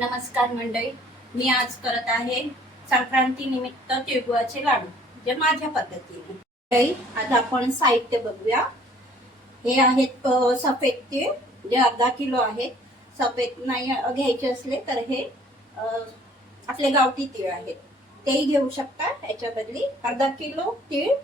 नमस्कार मंडळी. मी आज करत आहे संक्रांती निमित्त तिळगुळाचे लाडू जे माझ्या पद्धतीने. आज आपण साहित्य बघूया. हे आहेत सफेद तीळ जे अर्धा किलो आहेत. सफेद नाही घ्यायचे असले तर हे आपले गावठी तीळ आहेत. तेही घेऊ शकता याच्या बदली अर्धा किलो तीळ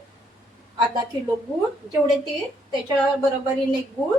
अर्धा किलो गूळ जेवढे तीळ त्याच्या बरोबरीने गूळ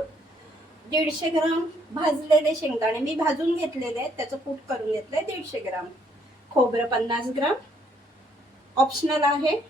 दीडशे ग्राम भाजलेले शेंगदाणे. मी भाजून घेतलेले आहेत त्याचं कूट करून घेतलंय दीडशे ग्राम. खोबरं पन्नास ग्राम. ऑप्शनल आहे.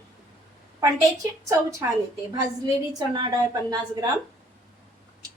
पण त्याची चव छान येते. भाजलेली चणा डाळ पन्नास ग्राम.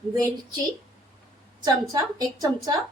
वेलची चमचा एक चमचा.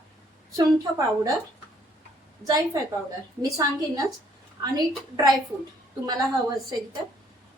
सुंठ पावडर. जायफळ पावडर. मी सांगेनच. आणि ड्रायफ्रूट तुम्हाला हवं असेल तर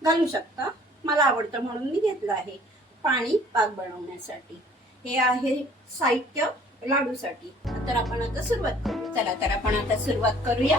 घालू शकता. मला आवडतं म्हणून मी घेतलं आहे. पाणी पाक बनवण्यासाठी. हे आहे साहित्य लाडूसाठी. तर आपण आता सुरुवात करू. चला तर आपण आता सुरुवात करूया.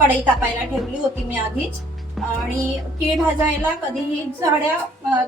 कढई तापायला ठेवली होती मी आधीच. आणि केळ भाजायला कधीही जाड्या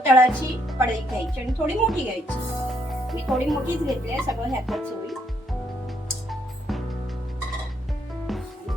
तळाची कढई घ्यायची आणि थोडी मोठी घ्यायची. मी थोडी मोठीच घेतली आहे सगळं ह्यातच होईल.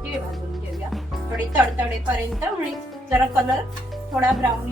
तीळ भाजून घेऊया. थोडी तडतडेपर्यंत आणि जरा कलर थोडा ब्राऊन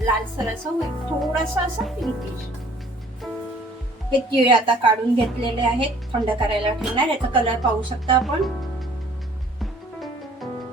लालसर असं होईल. थोडासा असा पिंकिश हे तिळे आता काढून घेतलेले आहेत. थंड करायला ठेवणार. याचा कलर पाहू शकता आपण.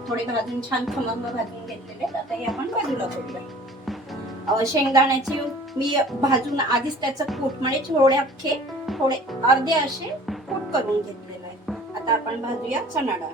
थोडे भाजून छान खमंग भाजून घेतलेले आहेत. आता हे आपण बाजूला करूया. शेंगदाण्याची मी भाजून आधीच त्याचं कूट म्हणजे थोडे अख्खे थोडे अर्धे असे कूट करून घेतलेले आहे आता आपण भाजूया चणा डाळ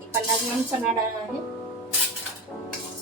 ही पन्नास ग्राम चणा डाळ आहे.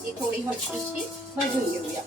ती थोडी हलकीशी भाजून घेऊया.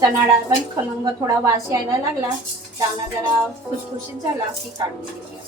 चणा डाळ पण खमंग थोडा वास यायला लागला. दाणा जरा खुसखुशीत झाला की काढून घेऊया.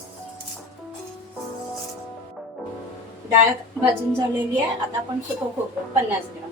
डाळ भाजून झालेली आहे. आता आपण सुको खोबरं पन्नास ग्राम.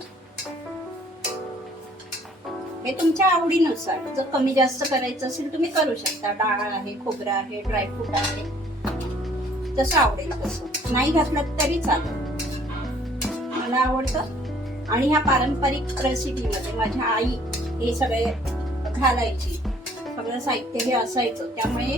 हे तुमच्या आवडीनुसार जर कमी जास्त करायचं असेल तुम्ही करू शकता. डाळ आहे खोबरं आहे ड्रायफ्रूट आहे. जसं आवडेल तसं. नाही घातलं तरी चालेल. मला आवडतं. आणि ह्या पारंपरिक रेसिपीमध्ये माझ्या आई हे सगळे घालायची. सगळं साहित्य हे असायचं. त्यामुळे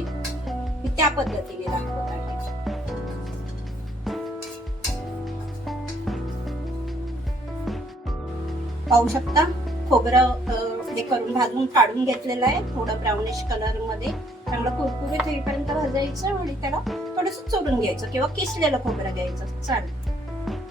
मी त्या पद्धतीने दाखवत आहे. पाहू शकता खोबरं हे करून भाजून काढून घेतलेलं आहे. थोडं ब्राउनिश कलरमध्ये. चांगलं कुरकुरीत होईपर्यंत भाजायचं आणि त्याला थोडस चोरून घ्यायचं किंवा किसलेलं खोबरं घ्यायचं. चालेल.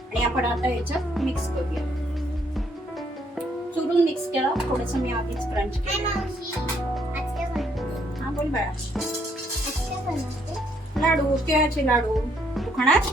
आणि आपण आता याच्यात मिक्स करूया. चुरून मिक्स केला. थोडस मी आधीच क्रंच केलं. हा बोल बाळा. लाडू तिळाचे लाडू. तू खाणार.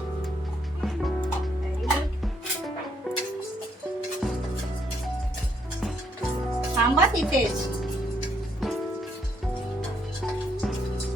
थांबा तिथेच.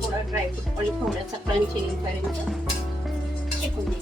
थोडा ड्रायफ्रूट पण थोडासा क्रंच येईपर्यंत शिकून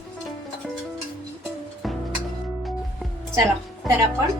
चला तर आपण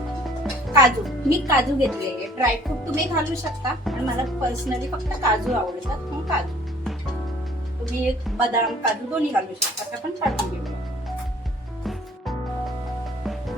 काजू. मी काजू घेतलेले ड्रायफ्रूट तुम्ही घालू शकता पण मला पर्सनली फक्त काजू आवडतात मग काजू. तुम्ही एक बदाम काजू दोन्ही घालू शकता. ते पण काढून घेऊया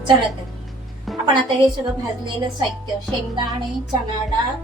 चला तर. आपण आता हे सगळं भाजलेलं साहित्य शेंगदाणे चणा डाळ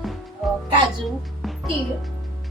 काजू तीळ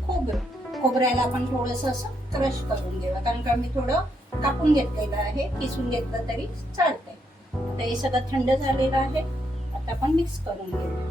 खोबरं. खोबऱ्याला आपण थोडस असं क्रश करून घेऊया. कारण का मी थोडं कापून घेतलेलं आहे किसून घेतलं तरी चालतंय. आता हे सगळं थंड झालेलं आहे. आता आपण मिक्स करून घेऊ.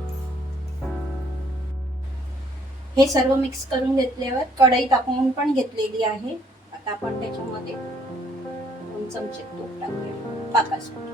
हे सर्व मिक्स करून घेतल्यावर कढई तापवून पण घेतलेली आहे. आता आपण त्याच्यामध्ये दोन चमचे तूप टाकूया. पाकासाठी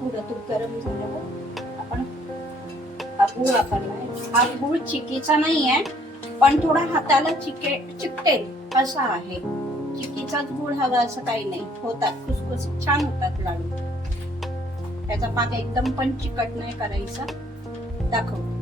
थोडं तूप गरम झाल्यावर आपण हा गुळ वापरलाय हा गुळ चिकीचा नाही आहे पण थोडा हाताला चिके चिकटेल असा आहे. चिकीचाच गुळ हवा असं काही नाही. होतात खुसखुशीत छान होतात लाडू. त्याचा पाक एकदम पण चिकट नाही करायचा. दाखव.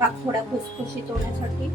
पाक थोडा खुसखुशीत होण्यासाठी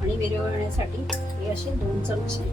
आणि विरवण्यासाठी हे असे दोन चमचे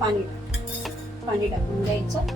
पाणी टाक- पाणी टाकून द्यायचं.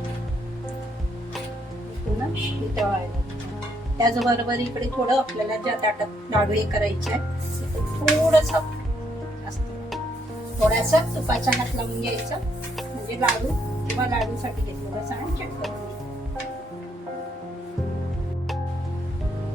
पुन्हा वितळायला त्याचबरोबर इकडे थोडं आपल्याला ज्या ताटात लाडू हे करायचे आहे थोडस थोडासा तुपाचा हात लावून घ्यायचा. म्हणजे लाडू किंवा लाडूसाठी घेतलेला सांग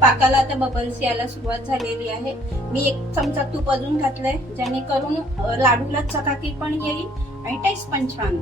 पाकाला आता बबल्स यायला सुरुवात झालेली आहे. मी एक चमचा तूप अजून घातलंय जेणेकरून लाडूला चकाकी पण येईल आणि टेस्ट पण छान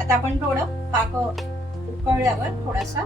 आता आपण थोडं पाक उकळल्यावर थोडासा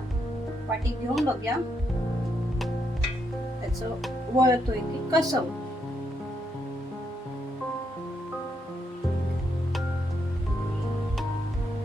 वाटी घेऊन बघूया. त्याच वळतोय की कसं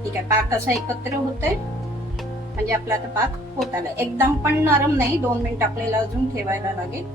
ठीक आहे. पाक असा एकत्र होतोय. म्हणजे आपला आता पाक होत आला एकदम पण नरम नाही. दोन मिनिट आपल्याला अजून ठेवायला लागेल.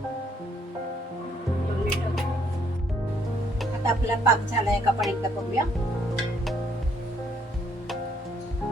दोन मिनिटं. आता आपला पाक झालाय का पण एकदा बघूया.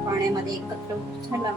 पाण्यामध्ये एकत्र झाला.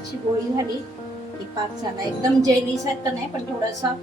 अशी गोळी झाली की पाक झाला. एकदम जेली सारखं नाही पण थोडासा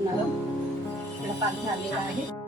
नरम पाक झालेला आहे.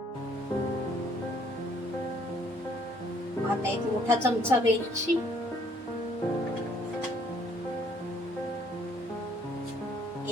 आता एक मोठा चमचा वेलची.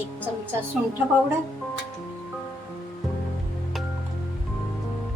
एक चमचा सुंठ पावडर.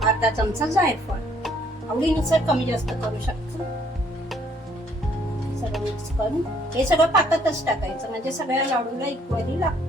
अर्धा चमचा जायफळ. आवडीनुसार कमी जास्त करू शकतो. सगळं मिक्स करून. हे सगळं पाकातच टाकायचं. म्हणजे सगळ्या लाडूला इक्वली लागतं.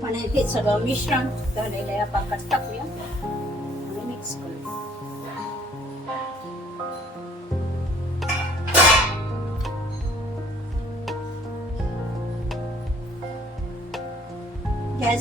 पण हे सगळं मिश्रण झालेलं या पाकात टाकूया. गॅस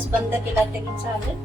बंद केला तरी चालेल.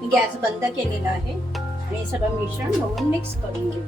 मी गॅस बंद केलेला आहे. आणि सगळं मिश्रण होऊन मिक्स करून घेऊ.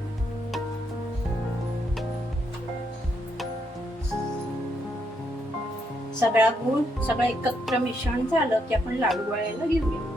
सगळा गुळ सगळं एकत्र मिश्रण झालं की आपण लाडू वळायला घेऊया.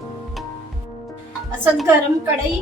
असंच गरम कढई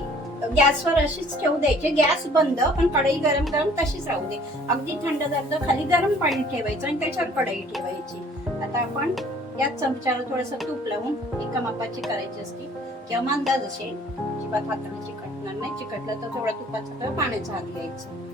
गॅसवर अशीच ठेवू द्यायची. गॅस बंद पण कढई गरम गरम तशीच राहू दे. अगदी थंड झालं खाली गरम पाणी ठेवायचं आणि त्याच्यावर कढई ठेवायची. आता आपण याच चमच्याला थोडस तूप लावून एका मापाची करायची असते. किंवा अंदाज असेल अजिबात हाताने चिकटणार नाही. चिकटलं तर थोडा तुपाचा तर पाण्याचा हात घ्यायचं.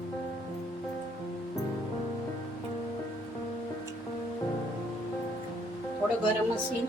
थोडं गरम असेल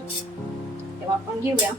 तेव्हा आपण घेऊया.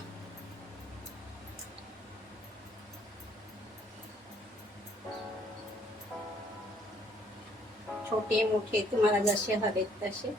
छोटे मोठे तुम्हाला जसे हवेत तसे.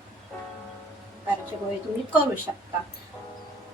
प्रकारचे तुम्ही करू शकता.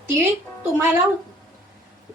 तीळ तुम्हाला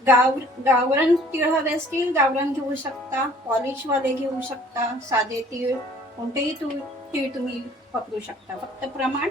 गाव गावरान तीळ हवे असतील गावरान घेऊ शकता. पॉलिश वाले घेऊ शकता. साधे तीळ कोणतेही तू तीळ तुम्ही वापरू शकता. फक्त प्रमाण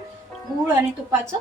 गूळ आणि तुपाचं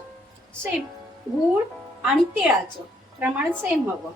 सेम गूळ आणि तिळाचं प्रमाण सेम हवं.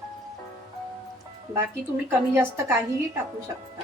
बाकी तुम्ही कमी जास्त काहीही टाकू शकता.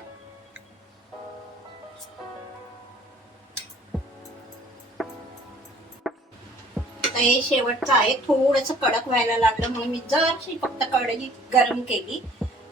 आता हे शेवटचं आहे. थोडस कडक व्हायला लागलं म्हणून मी जरशी फक्त कढई गरम केली.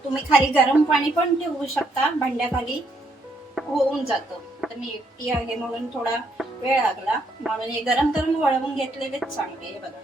तुम्ही खाली गरम पाणी पण ठेवू शकता. भांड्याखाली होऊन जातं. तर मी एकटी आहे म्हणून थोडा वेळ लागला. म्हणून हे गरम गरम वळवून घेतलेलेच चांगले हे बघा.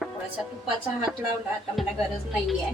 थोडासा तुपाचा हात लावला. आता मला गरज नाहीये.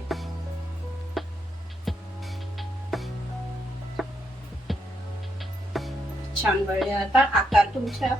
छान वळले आता आकार तुमच्या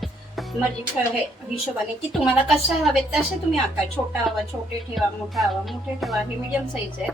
म्हणजे हे हिशोबाने की तुम्हाला कसे हवेत तसे तुम्ही आकार छोटा हवा छोटे ठेवा मोठा हवा मोठे ठेवा हे मीडियम साईज आहे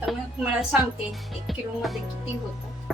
तर तुम्हाला सांगते एक किलो मध्ये किती होत?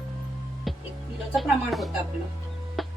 एक किलोचं प्रमाण होतं आपलं.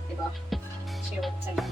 हे शेवटचं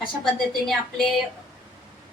अशा पद्धतीने आपले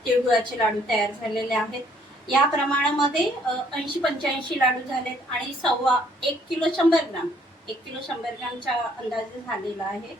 तिळगुळाचे लाडू तयार झालेले आहेत. या प्रमाणामध्ये ऐंशी पंच्याऐंशी लाडू झालेत आणि सव्वा एक किलो शंभर ग्राम. एक किलो शंभर ग्रामच्या अंदाजे झालेला आहे.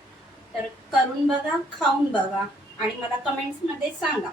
तर करून बघा खाऊन बघा आणि मला कमेंट्समध्ये सांगा.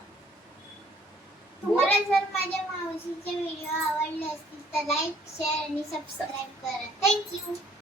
तुम्हाला जर माझ्या मावशीचे व्हिडिओ आवडले असतील तर लाईक शेअर आणि सबस्क्राईब करा. Thank you